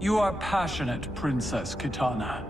You are passionate, Princess Kitana.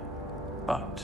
But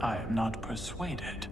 I am not persuaded.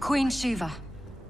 Queen Shiva,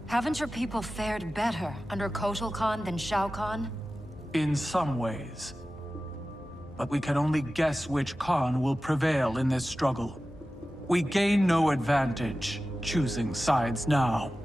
haven't your people fared better under Kotal Khan than Shao Kahn? In some ways. But we can only guess which Khan will prevail in this struggle. We gain no advantage choosing sides now.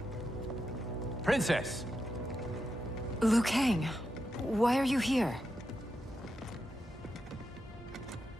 Princess! Liu Kang, why are you here?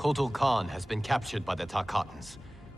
Kotal Khan has been captured by the Tarkatans.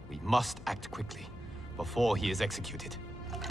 We must act quickly, before he is executed.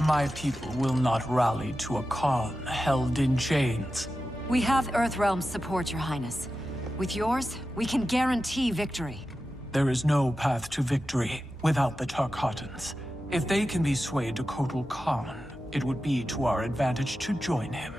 My people will not rally to a Khan held in chains. We have Earthrealm's support, your highness. With yours, we can guarantee victory. There is no path to victory without the Tarkatans. If they can be swayed to Kotal Khan, it would be to our advantage to join him.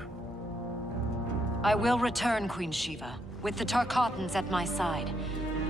I will return, Queen Shiva, with the Tarkatans at my side.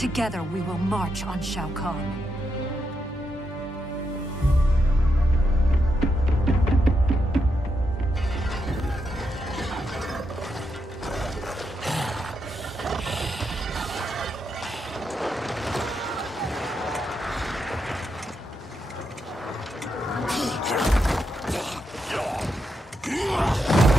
Together we will march on Shao Kahn.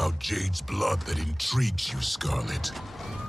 About Jade's blood that intrigues you, Skarlet?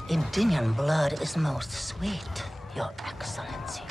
Edenian blood is most sweet, Your Excellency.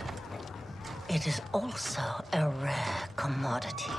It is also a rare commodity.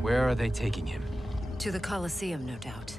Where are they taking him? To the Colosseum, no doubt.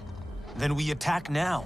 Then we attack now.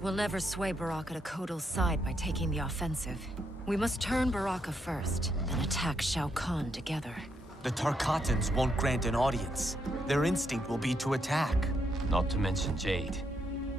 We'll never sway Baraka to Kotal's side by taking the offensive. We must turn Baraka first, then attack Shao Kahn together. The Tarkatans won't grant an audience. Their instinct will be to attack. Not to mention Jade.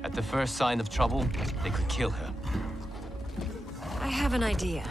At the first sign of trouble, they could kill her. I have an idea.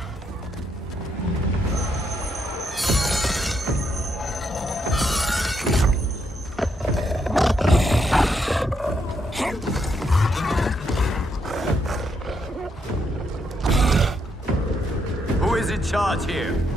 Is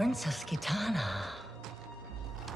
Princess Kitana.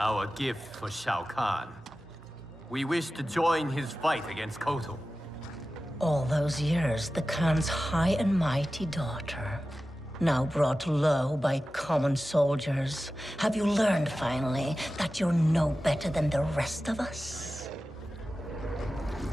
Our gift for Shao Kahn. We wish to join his fight against Kotal. All those years, the Khan's high and mighty daughter. Now brought low by common soldiers. Have you learned finally that you're no better than the rest of us?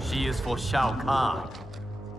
She is for Shao Kahn.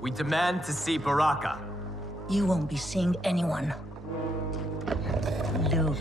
We demand to see Baraka. You won't be seeing anyone. Liu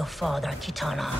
your father, Kitana.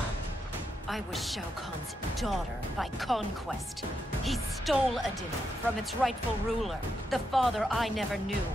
I was Shao Kahn's daughter by conquest. He stole Adin from its rightful ruler, the father I never knew.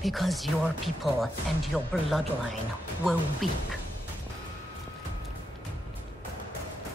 Because your people and your bloodline were weak.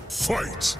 Fight!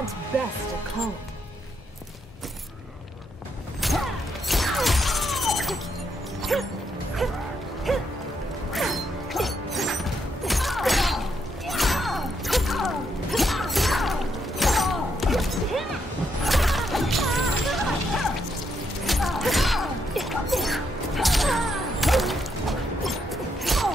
Best to come.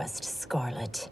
Conquest, Skarlet.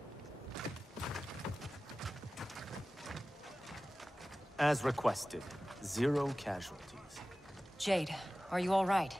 As requested, zero casualties. Jade, are you all right?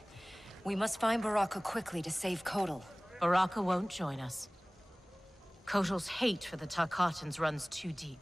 We must find Baraka quickly to save Kotal. Baraka won't join us. Kotal's hate for the Tarkatans runs too deep.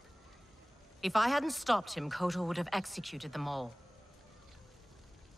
If I hadn't stopped him, Kotal would have executed them all.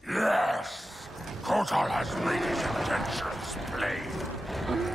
Yes! Kotal has made his intentions plain.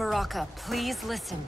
Baraka, please listen.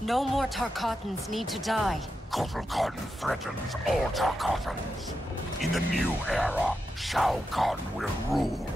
No more Tarkatans need to die. Kotal Khan threatens all Tarkatans. In the new era, Shao Kahn will rule.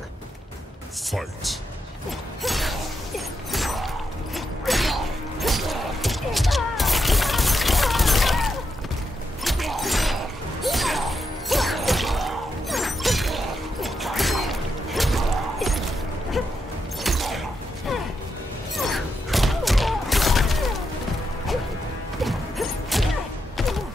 Fight.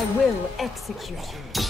I will execute you.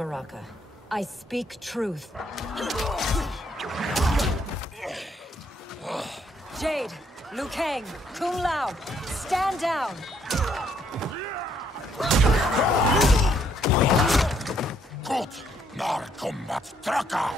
Baraka. I speak truth. Jade, Liu Kang, Kung Lao, stand down! Traka!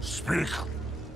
Speak.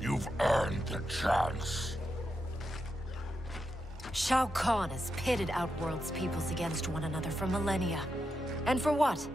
You've earned the chance. Shao Kahn has pitted Outworld's peoples against one another for millennia. And for what?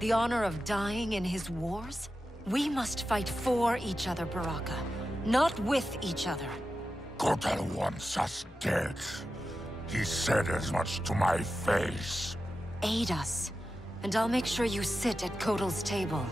The honor of dying in his wars? We must fight for each other, Baraka. Not with each other. Kotal wants us dead. He said as much to my face. Aid us, and I'll make sure you sit at Kotal's table.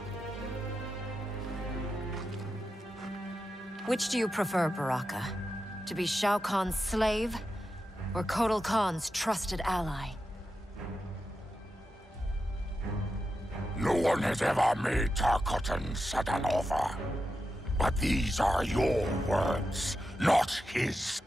Which do you prefer, Baraka? To be Shao Kahn's slave, or Kotal Khan's trusted ally? No one has ever made Tarkatan such an offer. But these are your words, not his.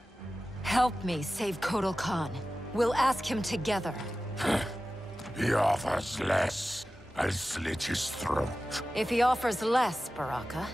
help me save Kotal Khan. We'll ask him together. He offers less. I'll slit his throat. If he offers less, Baraka,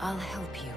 I'll help you.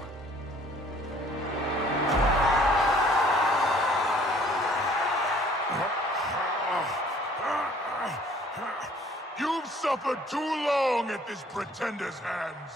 Suffered too long at this pretender's hands.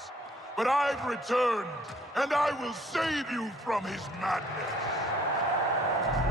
But I've returned, and I will save you from his madness.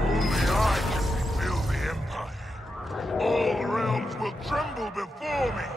Only I can rebuild the Empire. All realms will tremble before me.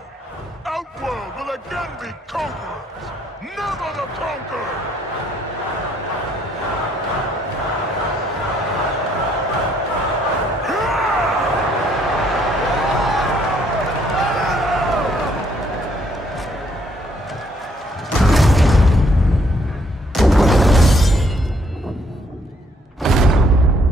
Outworld will again be conquerors, never the conquered!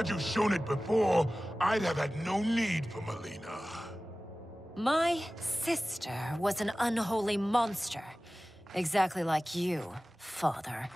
Had you shown it before, I'd have had no need for Mileena. My sister was an unholy monster. Exactly like you, father.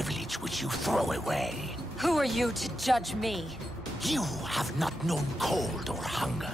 privilege which you throw away. Who are you to judge me? You have not known cold or hunger.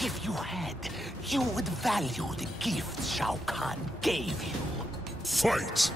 If you had, you would value the gifts Shao Kahn gave you. Fight!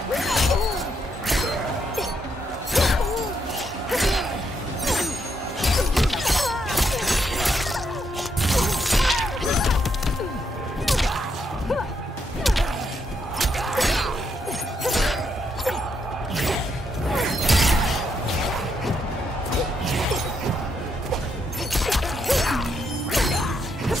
You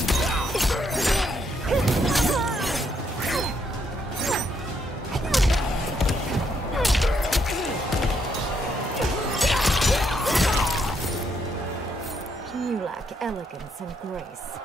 lack elegance and grace.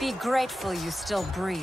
Be grateful you still breathe.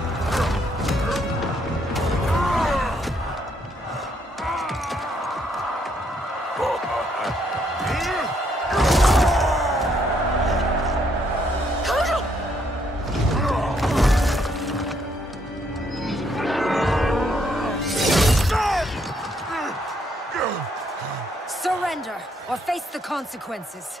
Consequences.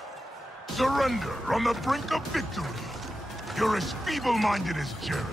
Surrender on the brink of victory. You're as feeble-minded as Jerrod.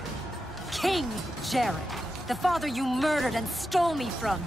King Jerrod, the father you murdered and stole me from.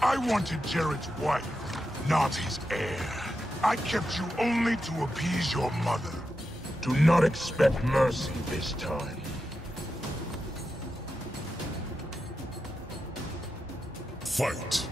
I wanted Jerrod's wife, not his heir. I kept you only to appease your mother. Do not expect mercy this time. Fight!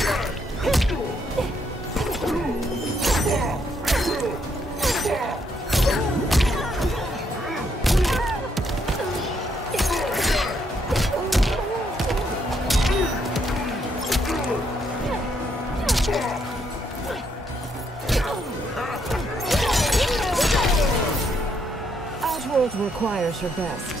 Your best.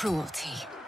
Cruelty.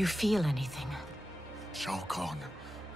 You feel anything? Shao Kahn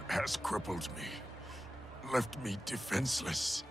has crippled me. Left me defenseless.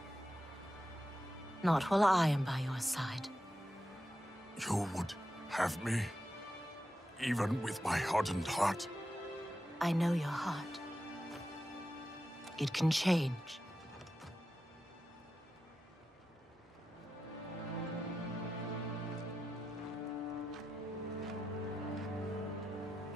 Not while I am by your side. You would have me? Even with my hardened heart? I know your heart. It can change.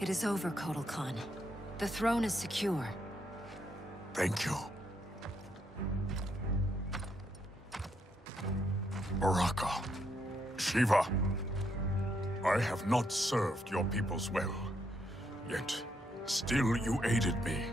It is over, Kotal Khan. The throne is secure. Thank you. Baraka. Shiva. I have not served your peoples well. Yet, still you aided me.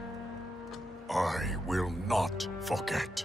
I will not forget.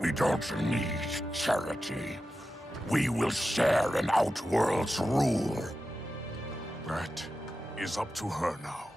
We don't need charity. We will share in Outworld's rule. That is up to her now.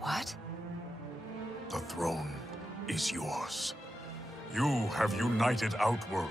What? The throne is yours. You have united Outworld,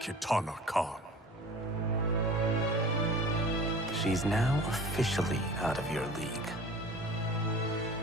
Kitana Khan. She's now officially out of your league.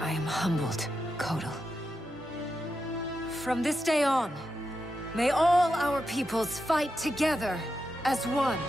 I am humbled, Kotal. From this day on, may all our peoples fight together as one.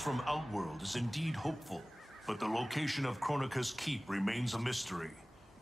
From Outworld is indeed hopeful, but the location of Kronika's keep remains a mystery.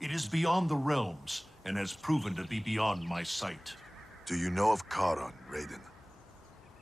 It is beyond the realms, and has proven to be beyond my sight. Do you know of Charon, Raiden?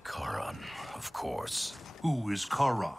Charon, of course. Who is Charon?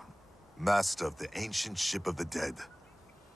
Master of the ancient ship of the dead.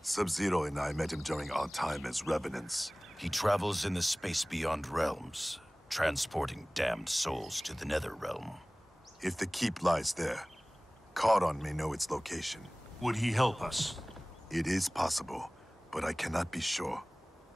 Sub-Zero and I met him during our time as Revenants. He travels in the space beyond realms, transporting damned souls to the Nether Realm. If the keep lies there, Charon may know its location. Would he help us? It is possible, but I cannot be sure.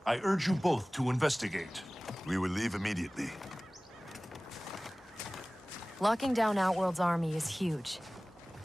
I urge you both to investigate. We will leave immediately. Locking down Outworld's army is huge.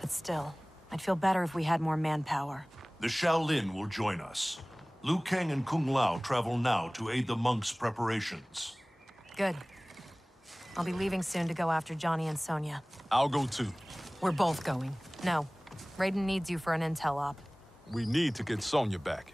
But still, I'd feel better if we had more manpower. The Shaolin will join us. Liu Kang and Kung Lao travel now to aid the monks' preparations. Good. I'll be leaving soon to go after Johnny and Sonya. I'll go too. We're both going. No. Raiden needs you for an intel op. We need to get Sonya back.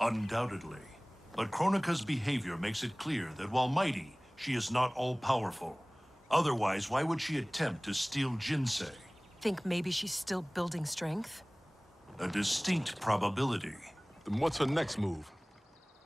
Undoubtedly. But Kronika's behavior makes it clear that while mighty, she is not all-powerful. Otherwise, why would she attempt to steal Jinsei? Think maybe she's still building strength? A distinct probability. Then what's her next move?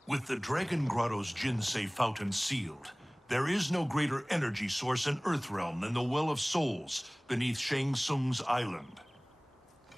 With the Dragon Grotto's Jinsei fountain sealed, there is no greater energy source in Earthrealm than the Well of Souls beneath Shang Tsung's island.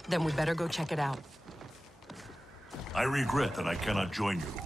Then we better go check it out. I regret that I cannot join you.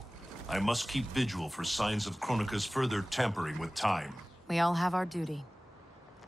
I must keep vigil for signs of Kronika's further tampering with time. We all have our duty.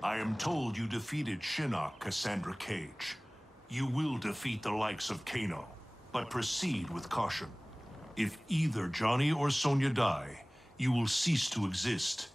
I am told you defeated Shinnok, Cassandra Cage. You will defeat the likes of Kano, but proceed with caution. If either Johnny or Sonya die, you will cease to exist.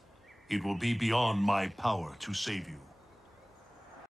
It will be beyond my power to save you.